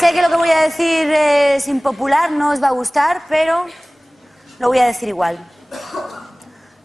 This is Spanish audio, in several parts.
Sé que lo que voy a decir es impopular, no os va a gustar, pero lo voy a decir igual.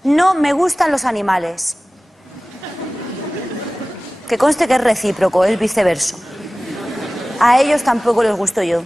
No me gustan los animales. Que conste que es recíproco, es viceverso. A ellos tampoco les gusto yo.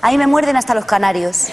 A mí me muerden hasta los canarios.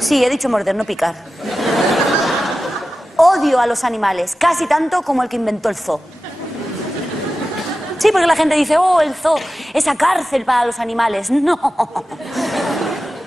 Sí, he dicho morder, no picar. Odio a los animales, casi tanto como el que inventó el zoo. Sí, porque la gente dice, oh, el zoo, esa cárcel para los animales. No.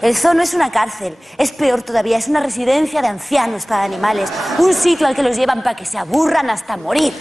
El zoo no es una cárcel, es peor todavía, es una residencia de ancianos para animales, un sitio al que los llevan para que se aburran hasta morir.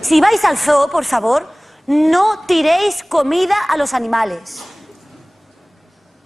Si vais al zoo, por favor, no tiréis comida a los animales.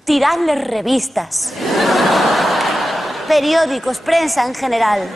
Tiradles revistas, periódicos, prensa en general.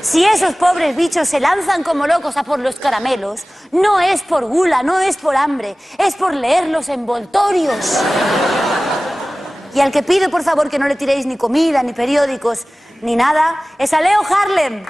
Si esos pobres bichos se lanzan como locos a por los caramelos, no es por gula, no es por hambre, es por leer los envoltorios. Y al que pido, por favor, que no le tiréis ni comida, ni periódicos, ni nada, es a Leo Harlem.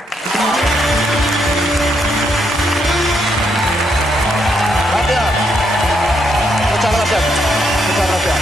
Gracias. Muchas gracias. Muchas gracias.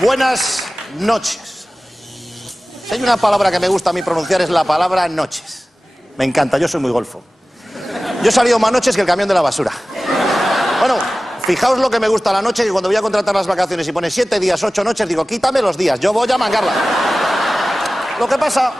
Buenas noches. Si hay una palabra que me gusta a mí pronunciar es la palabra noches. Me encanta, yo soy muy golfo. Yo he salido más noches que el camión de la basura. Bueno, fijaos lo que me gusta la noche, que cuando voy a contratar las vacaciones y pone siete días, ocho noches, digo, quítame los días, yo voy a mangarla. Lo que pasa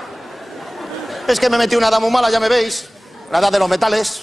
es que me metí una edad muy mala, ya me veis. La edad de los metales.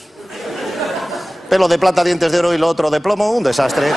Pelo de plata, dientes de oro y lo otro de plomo, un desastre.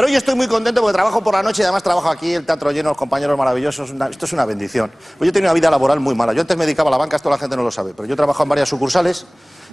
Pero hoy estoy muy contento porque trabajo por la noche y además trabajo aquí, el teatro lleno, los compañeros maravillosos. esto es una bendición. Pues yo tenido una vida laboral muy mala. Yo antes me dedicaba a la banca, esto la gente no lo sabe, pero yo he trabajado en varias sucursales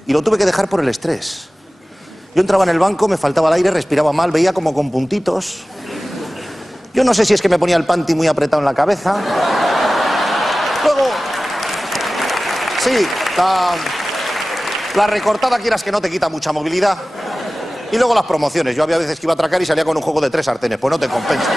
y lo tuve que dejar por el estrés. Yo entraba en el banco, me faltaba el aire, respiraba mal, veía como con puntitos. Yo no sé si es que me ponía el panty muy apretado en la cabeza. Luego, sí, la, la recortada quieras que no te quita mucha movilidad. Y luego las promociones. Yo había veces que iba a atracar y salía con un juego de tres sartenes. Pues no te compensa.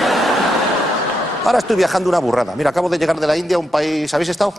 Ahora estoy viajando una burrada. Mira, acabo de llegar de la India, un país... ¿Habéis estado?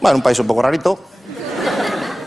Bueno, un país un poco rarito.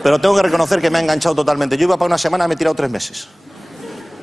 Pero tengo que reconocer que me ha enganchado totalmente. Yo iba para una semana, me he tirado tres meses.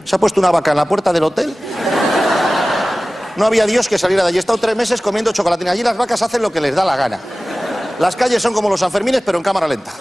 Se ha puesto una vaca en la puerta del hotel. No había Dios que saliera de allí. He estado tres meses comiendo chocolatina. Allí las vacas hacen lo que les da la gana. Las calles son como los Sanfermines, pero en cámara lenta.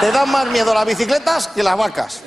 Te dan más miedo las bicicletas que las vacas.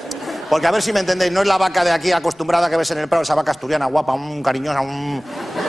Porque a ver si me entendéis, no es la vaca de aquí acostumbrada que ves en el prado, esa vaca asturiana guapa, un cariñosa, un-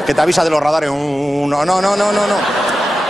que te avisa de los radares. un- No, no, no, no, no.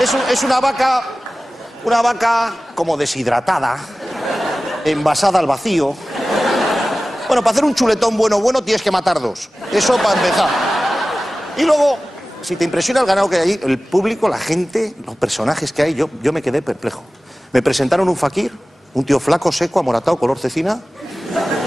Es, es una vaca, una vaca como deshidratada, envasada al vacío. Bueno, para hacer un chuletón bueno, bueno, tienes que matar dos. Eso para empezar. Y luego, si te impresiona el ganado que hay ahí, el público, la gente, los personajes que hay, yo, yo me quedé perplejo. Me presentaron un fakir, un tío flaco, seco, amoratado, color cecina,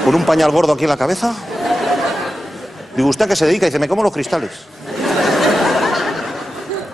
con un pañal gordo aquí en la cabeza. Digo, ¿usted a qué se dedica? Dice, me como los cristales.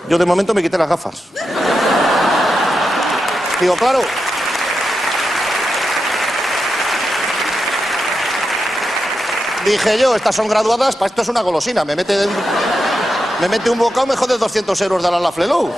Yo de momento me quité las gafas. Digo, claro. Dije yo, estas son graduadas, para esto es una golosina. Me mete, un- me mete un bocado, me jode 200 euros de la la Flelou.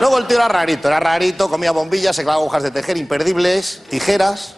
Luego el tío era rarito, era rarito, comía bombillas, se clavaba hojas de tejer imperdibles, tijeras,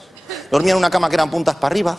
dormía en una cama que eran puntas para arriba.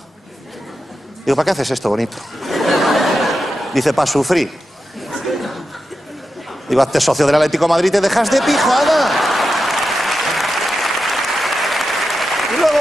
Digo, ¿para qué haces esto bonito? Dice, para sufrir. Digo, hazte socio del Atlético Madrid, te dejas de pijada. Y luego,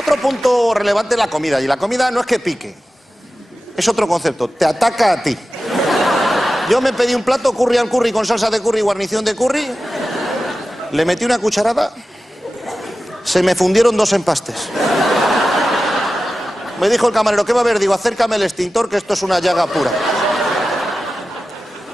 otro punto relevante es la comida. Y la comida no es que pique, es otro concepto, te ataca a ti. Yo me pedí un plato curry al curry con salsa de curry y guarnición de curry. Le metí una cucharada. Se me fundieron dos empastes. Me dijo el camarero, ¿qué va a haber? Digo, acércame el extintor, que esto es una llaga pura.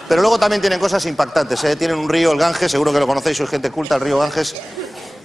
Pero luego también tienen cosas impactantes. ¿eh? Tienen un río, el Ganges, seguro que lo conocéis, sois gente culta, el río Ganges.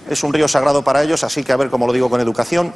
Es un río sagrado para ellos, así que a ver cómo lo digo con educación.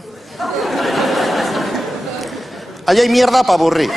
Allí hay mierda para aburrir.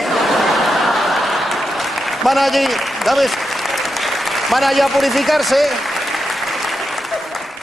Van allí, ¿sabes? Van allá a purificarse.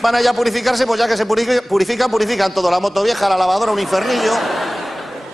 Van allá a purificarse, pues ya que se purifi- purifican, purifican todo. La moto vieja, la lavadora, un infernillo.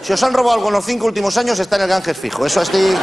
Si os han robado algo en los cinco últimos años, está en el Ganges fijo. Eso así.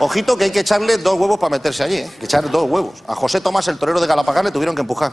Ojito que hay que echarle dos huevos para meterse allí, ¿eh? que echar dos huevos. A José Tomás, el torero de Galapagos, le tuvieron que empujar.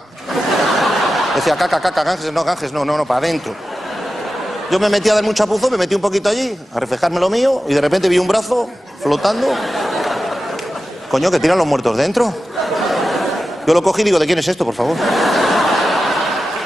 Decía, caca, caca, ganges, no, ganges, no, no, no, para adentro. Yo me metí a dar mucho chapuzo, me metí un poquito allí, a reflejarme lo mío, y de repente vi un brazo flotando. Coño, que tiran los muertos dentro. Yo lo cogí y digo, ¿de quién es esto, por favor?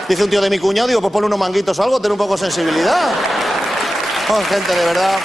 Dice un tío de mi cuñado, digo, pues ponle unos manguitos o algo, ten un poco de sensibilidad. Oh, gente, de verdad.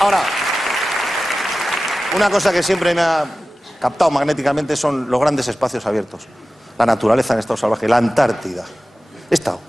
Ahora, una cosa que siempre me ha captado magnéticamente son los grandes espacios abiertos. La naturaleza en estado salvaje, la Antártida. He estado.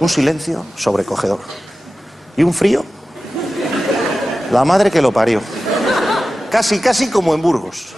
Un silencio sobrecogedor. Y un frío. La madre que lo parió. Casi, casi como en Burgos.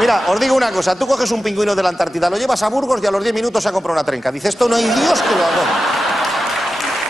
Mira, os digo una cosa, tú coges un pingüino de la Antártida, lo llevas a Burgos y a los 10 minutos se ha comprado una trenca. Dice, esto no hay Dios que lo haga.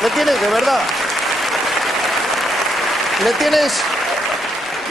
Le tienes, de verdad. Le tienes.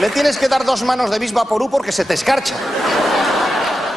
Le tienes que dar dos manos de bisba porú porque se te escarcha.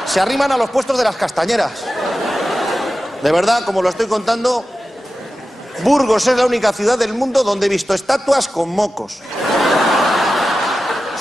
Se arriman a los puestos de las castañeras. De verdad, como lo estoy contando, Burgos es la única ciudad del mundo donde he visto estatuas con mocos.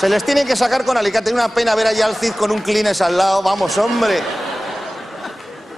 Se les tiene que sacar con alicate. Una pena ver allá al Cid con un clines al lado. Vamos, hombre.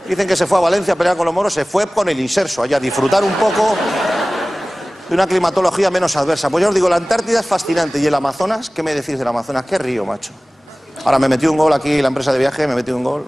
Dicen que se fue a Valencia a pelear con los moros. Se fue con el inserso allá a disfrutar un poco de una climatología menos adversa. Pues yo os digo, la Antártida es fascinante. ¿Y el Amazonas? ¿Qué me decís del Amazonas? ¿Qué río, macho? Ahora me metí un gol aquí, la empresa de viaje, me metí un gol.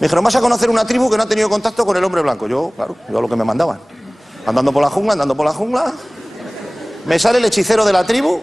Me dijeron, vas a conocer una tribu que no ha tenido contacto con el hombre blanco. Yo, claro, yo lo que me mandaban. Andando por la jungla, andando por la jungla. Me sale el hechicero de la tribu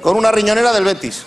con una riñonera del Betis.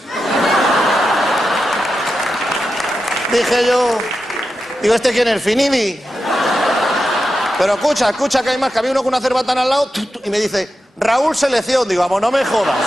Dije yo, digo, ¿este quién es? Finidi. Pero escucha, escucha que hay más, que había uno con una cerbatana al lado y me dice, Raúl Selección. Digo, vamos, no me jodas.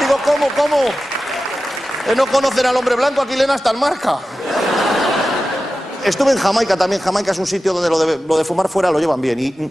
Digo, ¿cómo, cómo? Es no conocer al hombre blanco, aquí leen hasta el marca. Estuve en Jamaica también. Jamaica es un sitio donde lo de, fumar fuera lo llevan bien. Y,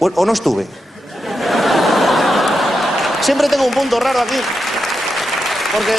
o no estuve. Siempre tengo un punto raro aquí. Porque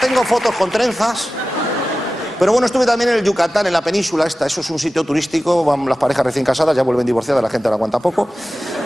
tengo fotos con trenzas. Pero bueno, estuve también en el Yucatán, en la península esta. Eso es un sitio turístico, van las parejas recién casadas, ya vuelven divorciadas, la gente ahora aguanta poco.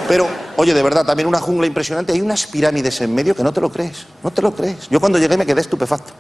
Pero, oye, de verdad, también una jungla impresionante. Hay unas pirámides en medio que no te lo crees, no te lo crees. Yo cuando llegué me quedé estupefacto.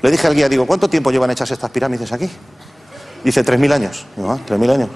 Le dije al guía, digo, ¿cuánto tiempo llevan hechas estas pirámides aquí? Dice, 3.000 años. Digo, ah, 3.000 años.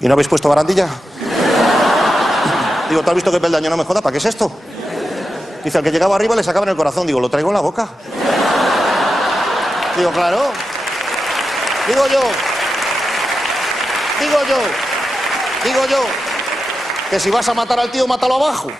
¿Y no habéis puesto barandilla? Digo, ¿tú has visto qué peldaño? No me joda, ¿para qué es esto? Dice, al que llegaba arriba le sacaban el corazón. Digo, lo traigo en la boca. Digo, claro. Digo yo. Digo yo. Digo yo. Que si vas a matar al tío, mátalo abajo.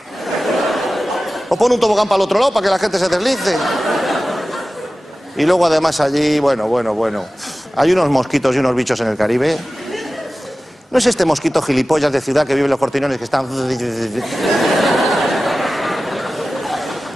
O pon un tobogán para el otro lado para que la gente se deslice. Y luego además allí, bueno, bueno, bueno. Hay unos mosquitos y unos bichos en el Caribe. No es este mosquito gilipollas de ciudad que vive en los cortinones que están...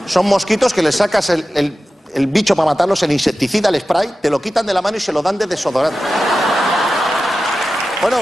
Son mosquitos que le sacas el, el- bicho para matarlos, el insecticida, el spray, te lo quitan de la mano y se lo dan de desodorante. Bueno,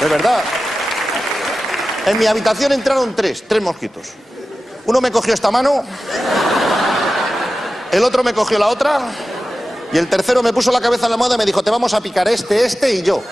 de verdad. En mi habitación entraron tres, tres mosquitos. Uno me cogió esta mano, el otro me cogió la otra y el tercero me puso la cabeza en la moda y me dijo, te vamos a picar este, este y yo.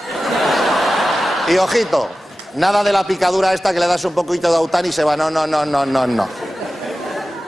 Y ojito, nada de la picadura esta que le das un poquito de aután y se va. No, no, no, no, no, no.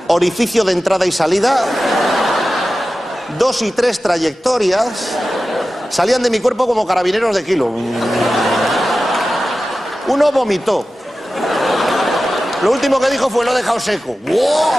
Orificio de entrada y salida. Dos y tres trayectorias. Salían de mi cuerpo como carabineros de kilo. Uno vomitó. Lo último que dijo fue lo he dejado seco. ¡Wow!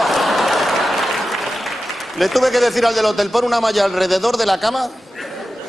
Le tuve que decir al del hotel, pon una malla alrededor de la cama,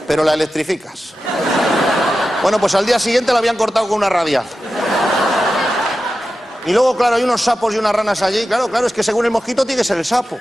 pero la electrificas. Bueno, pues al día siguiente la habían cortado con una rabia. Y luego, claro, hay unos sapos y unas ranas allí. Claro, claro, es que según el mosquito tiene que ser el sapo.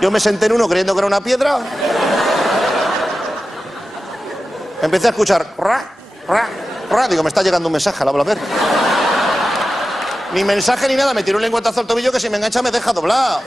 Yo me senté en uno creyendo que era una piedra. Empecé a escuchar ra, ra, ra. Digo, me está llegando un mensaje al habla ver. Ni mensaje ni nada, me tiró un lengüetazo al tobillo que si me engancha me deja doblado.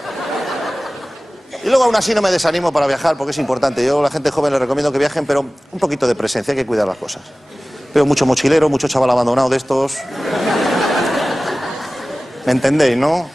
Y luego aún así no me desanimo para viajar porque es importante. Yo a la gente joven les recomiendo que viajen, pero un poquito de presencia, hay que cuidar las cosas. Veo mucho mochilero, mucho chaval abandonado de estos. ¿Me entendéis, no?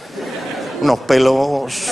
Unos pelos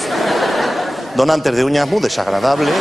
donantes de uñas muy desagradable.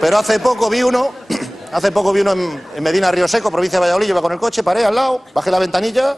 Pero hace poco vi uno Hace poco vi uno en, en Medina Río Seco, provincia de Valladolid, iba con el coche, paré al lado, bajé la ventanilla,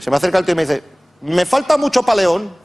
se me acerca el tío y me dice, me falta mucho paleón.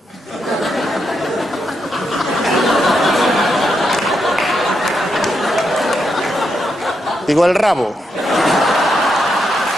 Digo, el rabo.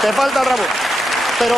Te falta el rabo. Pero,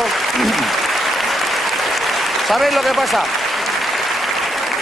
¿sabéis lo que pasa?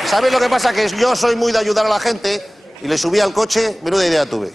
¿Sabéis lo que pasa? Que yo soy muy de ayudar a la gente y le subí al coche, menuda idea tuve.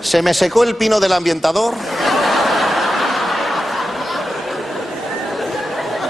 Se me secó el pino del ambientador.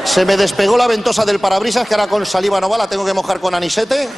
Se me despegó la ventosa del parabrisas, que ahora con saliva no va, la tengo que mojar con anisete.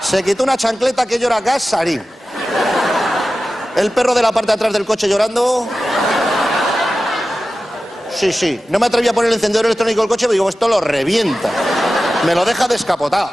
Se quitó una chancleta que gas sarín. El perro de la parte de atrás del coche llorando. Sí, sí. No me atreví a poner el encendedor electrónico del coche, pero digo, esto lo revienta. Me lo deja descapotado.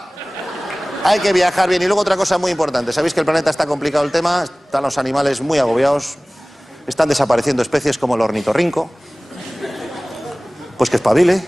Hay que viajar bien. Y luego otra cosa muy importante. Sabéis que el planeta está complicado el tema, están los animales muy agobiados, están desapareciendo especies como el ornitorrinco. Pues que espabile.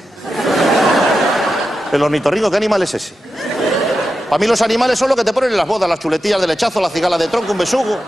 El ornitorrinco, ¿qué animal es ese? Para mí los animales son lo que te ponen en las bodas, las chuletillas de lechazo, la cigala de tronco, un besugo.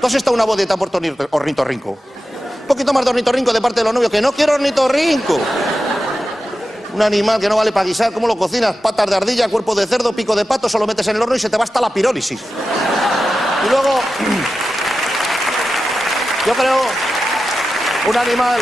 ¿Tú has estado una puesto ornito- ornitorrinco? Un poquito más de ornitorrinco de parte de los novios, que no quiero ornitorrinco. Un animal que no vale para guisar, ¿cómo lo cocinas? Patas de ardilla, cuerpo de cerdo, pico de pato, solo metes en el horno y se te va hasta la pirólisis. Y luego, yo creo, un animal,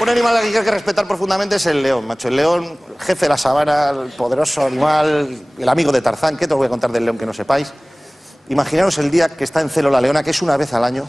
un animal que hay que respetar profundamente es el león, macho. El león, jefe de la sabana, el poderoso animal, el amigo de Tarzán. ¿Qué te voy a contar del león que no sepáis? Imaginaos el día que está en celo la leona, que es una vez al año,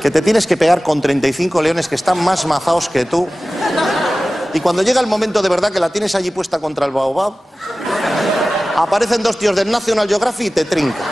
que te tienes que pegar con 35 leones que están más mazaos que tú. Y cuando llega el momento de verdad que la tienes allí puesta contra el baobab, aparecen dos tíos del National Geographic y te trinca.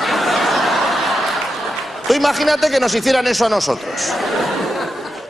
Tú imagínate que nos hicieran eso a nosotros.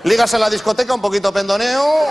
Ligas en la discoteca, un poquito pendoneo.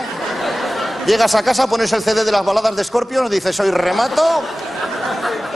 Llegas a casa, pones el CD de las baladas de Scorpions, dices, soy remato.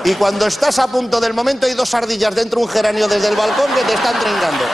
Y cuando estás a punto del momento hay dos ardillas dentro de un geranio desde el balcón que te están trincando.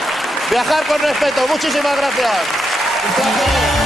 Viajar con respeto. Muchísimas gracias.